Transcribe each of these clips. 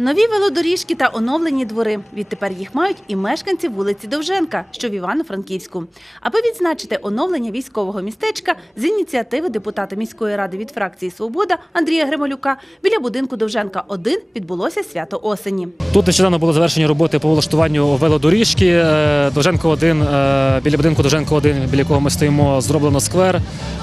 Нові велодоріжки та оновлені двори. Відтепер їх мають і мешканці вулиці Довженка, що в Івано-Франківську. Аби відзначити оновлення військового містечка з ініціативи депутата міської ради від фракції Свобода Андрія Грималюка біля будинку Довженка 1 відбулося свято осені. Тут нещодавно були завершені роботи по влаштуванню велодоріжки. Е, Довженко 1, е, біля будинку Довженко 1, біля якого ми стоїмо, зроблено сквер.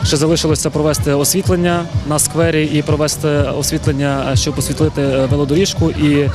Ще залишилося провести освітлення на сквері і провести освітлення, е, щоб освітлити велодоріжку і е,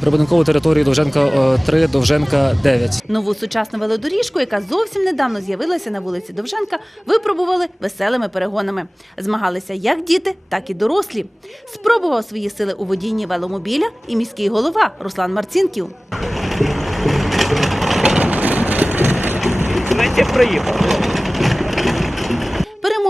прибудинкову територію Довженка е, 3, Довженка 9. Нову сучасну велодоріжку, яка зовсім недавно з'явилася на вулиці Довженка, випробували веселими перегонами. Змагалися як діти, так і дорослі. Спробував свої сили у водінні веломобіля і міський голова Руслан Марцінків.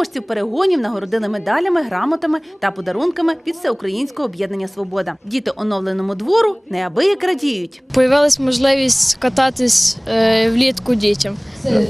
Переможців перегонів нагородили медалями, грамотами та подарунками від Всеукраїнського об'єднання Свобода. Діти оновленому двору неабияк радіють. Появилась можливість кататись е, влітку дітям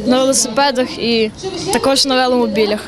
на велосипедах і також на веломобілях.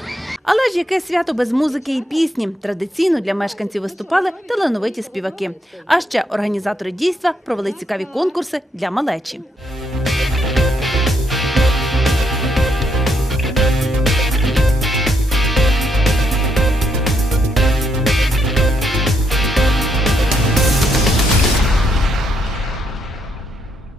Але ж яке свято без музики і пісні? Традиційно для мешканців виступали талановиті співаки. А ще організатори дійства провели цікаві конкурси для малечі.